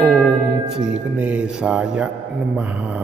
โอมสีกเนสายะนมหา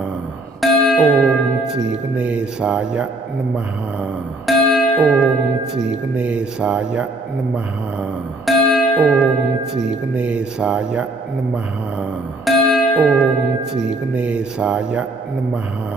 โอมสีกเนสายะนมหา โอมสีกเนสายะนมหา โอมสีกเนสายะนมหา โอมสีกเนสายะนมหา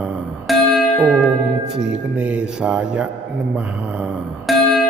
โอมสีกเนสายะนมหา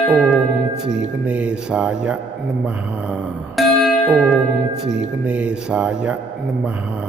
โอมสีกเนสายะนมหา สีกเนสายะนมหา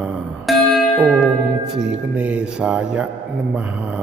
โอมสีกเนสายะนมหา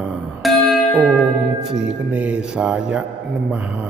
โอมสีกเนสายะนมหา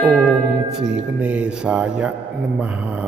โอมสีกเนสายะนมหา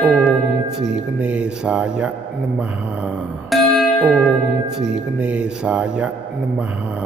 โอมสีกเนสายะนมหา โอมสีกเนสายะนมหา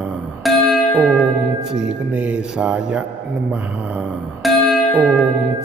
โอมสีกเนสายะนมหา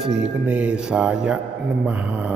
สีกเนสายะนมหา